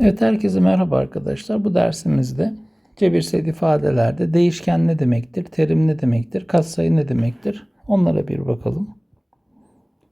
Evet herkese merhaba arkadaşlar. Bu dersimizde cebirsel ifadelerde değişken ne demektir, terim ne demektir, katsayı ne demektir onlara bir bakalım.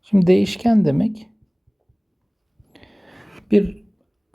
Şimdi değişken demek bir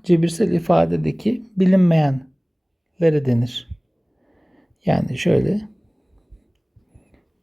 cebirsel ifadedeki bilinmeyenlere denir. Yani şöyle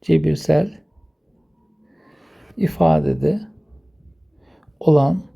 cebirsel ifadede olan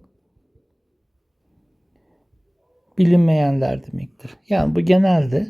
bilinmeyenler demektir. Yani bu genelde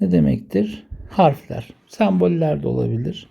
ne demektir? Harfler, semboller de olabilir.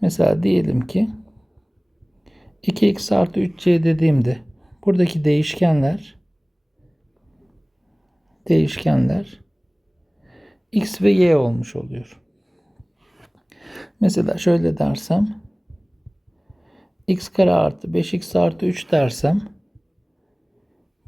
Mesela diyelim ki 2x artı 3c dediğimde buradaki değişkenler değişkenler x ve y olmuş oluyor. Mesela şöyle dersem x kare artı 5x artı 3 dersem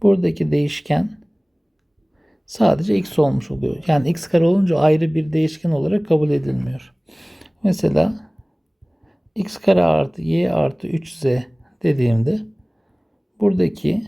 buradaki değişken sadece x olmuş oluyor. Yani x kare olunca ayrı bir değişken olarak kabul edilmiyor. Mesela x kare artı y artı 3z dediğimde buradaki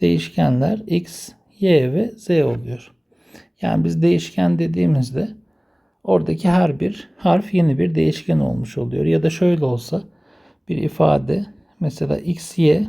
değişkenler x, y ve z oluyor. Yani biz değişken dediğimizde oradaki her bir harf yeni bir değişken olmuş oluyor. Ya da şöyle olsa bir ifade mesela x, y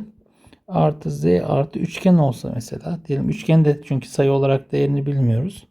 artı z artı üçgen olsa mesela diyelim üçgen de çünkü sayı olarak değerini bilmiyoruz.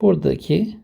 Buradaki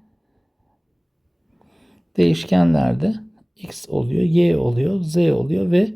değişkenlerde x oluyor, y oluyor, z oluyor ve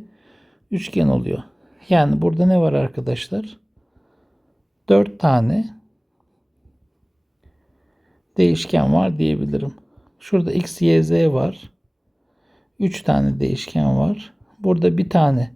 üçgen oluyor. Yani burada ne var arkadaşlar? 4 tane değişken var diyebilirim. Şurada x, y, z var. 3 tane değişken var. Burada bir tane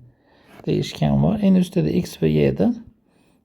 değişken var. En üstte de x ve y'den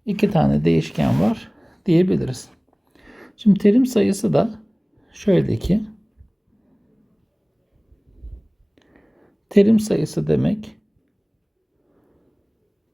iki tane değişken var diyebiliriz. Şimdi terim sayısı da şöyle ki terim sayısı demek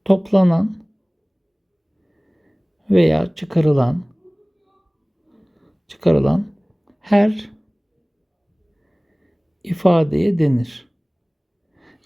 toplanan veya çıkarılan çıkarılan her ifadeye denir.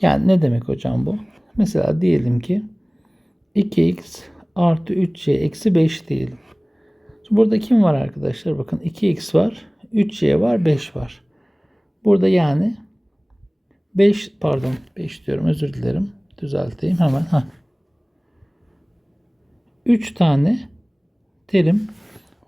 Yani ne demek hocam bu? Mesela diyelim ki 2x artı 3y eksi 5 diyelim. Burada kim var arkadaşlar? Bakın 2x var, 3y var, 5 var. Burada yani 5 pardon 5 diyorum özür dilerim. Düzelteyim hemen. Ha. 3 tane terim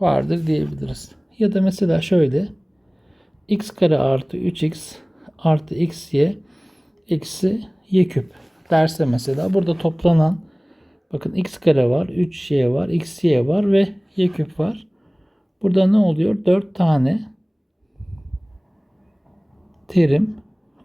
vardır diyebiliriz. Ya da mesela şöyle x kare artı 3x artı xy eksi y küp derse mesela burada toplanan bakın x kare var, 3y var, xy var ve y küp var. Burada ne oluyor? 4 tane terim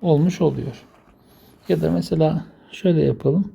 olmuş oluyor. Ya da mesela şöyle yapalım.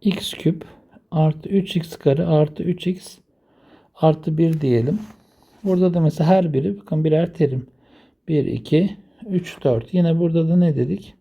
x küp artı 3x kare artı 3x artı 1 diyelim. Burada da mesela her biri bakın birer terim. 1, 2, 3, 4. Yine burada da ne dedik?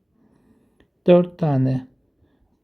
4 tane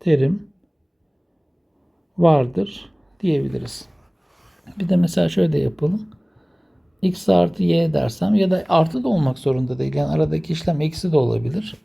terim vardır diyebiliriz. Bir de mesela şöyle yapalım. x artı y dersem ya da artı da olmak zorunda değil. Yani aradaki işlem eksi de olabilir.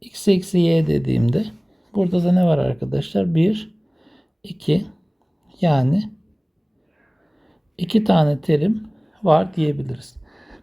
x eksi y dediğimde burada da ne var arkadaşlar? 1, 2 yani iki tane terim var diyebiliriz.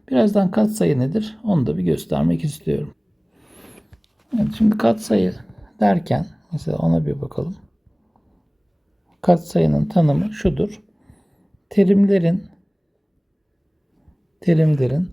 Birazdan katsayı nedir? Onu da bir göstermek istiyorum. Evet, şimdi katsayı derken mesela ona bir bakalım. Katsayının tanımı şudur. Terimlerin terimlerin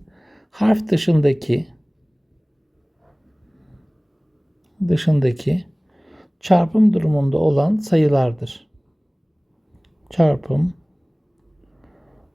harf dışındaki dışındaki çarpım durumunda olan sayılardır. Çarpım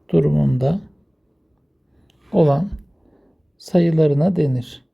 durumunda olan sayılarına denir.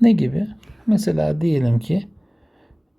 Ne gibi? Mesela diyelim ki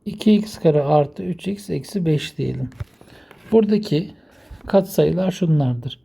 2x kare artı 3x eksi 5 diyelim. Buradaki katsayılar şunlardır.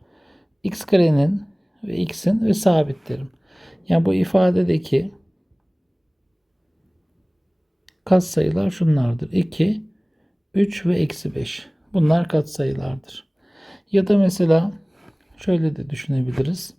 x karenin ve x'in ve sabitlerim. Yani bu ifadedeki katsayılar şunlardır. 2, 3 ve eksi 5. Bunlar katsayılardır. Ya da mesela şöyle de düşünebiliriz.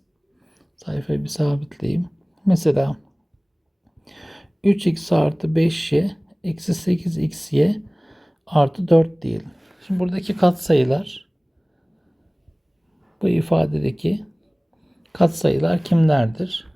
Sayfayı bir sabitleyeyim. Mesela 3x artı 5y eksi 8xy artı 4 diyelim. Şimdi buradaki katsayılar bu ifadedeki katsayılar kimlerdir?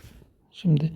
Şimdi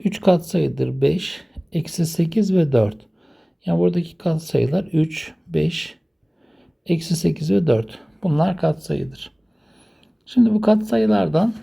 3 katsayıdır 5, eksi 8 ve 4. Yani buradaki katsayılar 3, 5, eksi 8 ve 4. Bunlar katsayıdır. Şimdi bu katsayılardan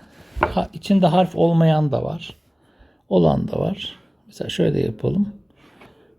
içinde harf olmayan da var. Olan da var. Mesela şöyle yapalım.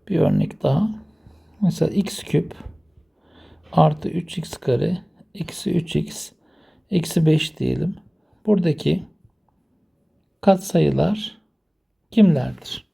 Bir örnek daha. Mesela x küp artı 3x kare eksi 3x eksi 5 diyelim. Buradaki katsayılar kimlerdir?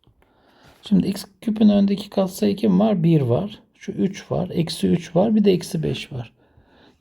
Şimdi x küpün önündeki katsayı kim var? 1 var. Şu 3 var. Eksi 3 var. Bir de eksi 5 var.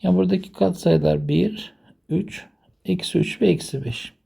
Yani buradaki katsayılar 1, 3, eksi 3 ve eksi 5.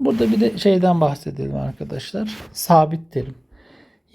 Burada bir de şeyden bahsedelim arkadaşlar. Sabit terim.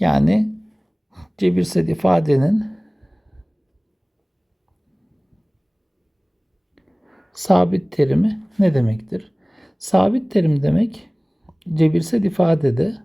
Yani cebirsel ifadenin sabit terimi ne demektir? Sabit terim demek cebirsel ifadede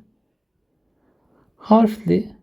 harfli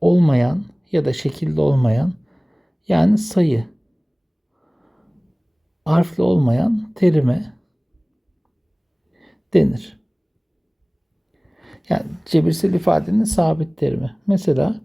olmayan ya da şekilde olmayan yani sayı harfli olmayan terime denir. Yani cebirsel ifadenin sabit terimi. Mesela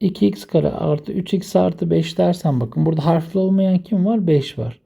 2x kare artı 3x artı 5 dersen bakın burada harfli olmayan kim var? 5 var.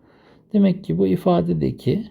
Demek ki bu ifadedeki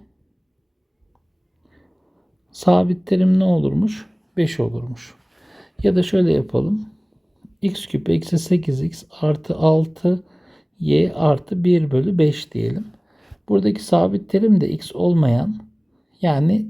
sabit terim ne olurmuş? 5 olurmuş. Ya da şöyle yapalım. x küp eksi 8x artı 6 y artı 1 bölü 5 diyelim. Buradaki sabit terim de x olmayan yani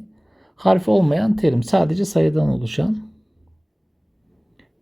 harf olmayan terim. Sadece sayıdan oluşan.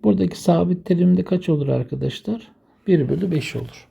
Buradaki sabit terimde kaç olur arkadaşlar? 1 bölü 5 olur.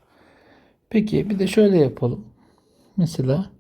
Peki bir de şöyle yapalım. Mesela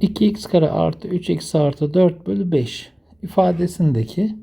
2x kare artı 3x artı 4 bölü 5 ifadesindeki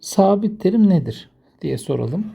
sabit terim nedir diye soralım.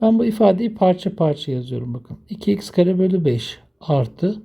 Ben bu ifadeyi parça parça yazıyorum bakın. 2x kare bölü 5 artı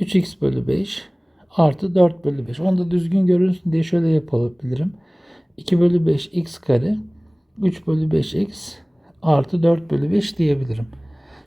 3x bölü 5 artı 4 bölü 5. Onu da düzgün görünsün diye şöyle yapabilirim. 2 bölü 5 x kare 3 bölü 5 x artı 4 bölü 5 diyebilirim.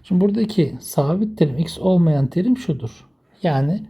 Şimdi buradaki sabit terim x olmayan terim şudur. Yani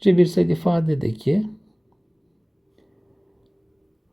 cebirsel ifadedeki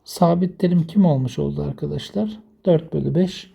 sabit terim kim olmuş oldu arkadaşlar? 4 bölü 5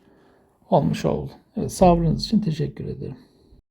olmuş oldu. Evet, sabrınız için teşekkür ederim.